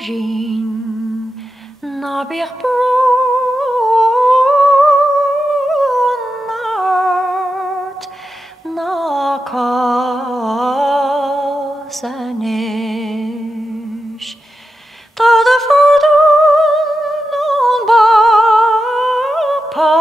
Jean na bich brunart na kasanish ta da fordun non bapa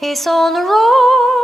is on roivanir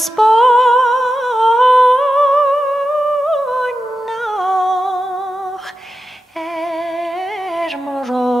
fian spanach er morojindov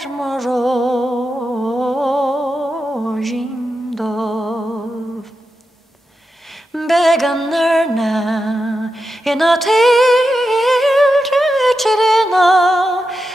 Er morojindov Begannerna in a tiltrina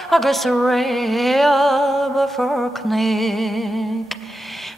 agus réa beforknig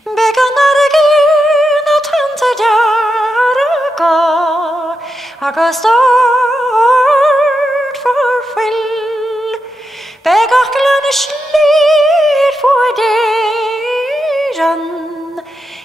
Begannar na tanta dearaga agus start for full Begach glenne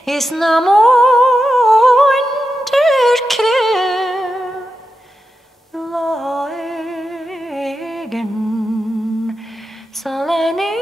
is namon der krigen salene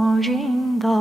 marojinda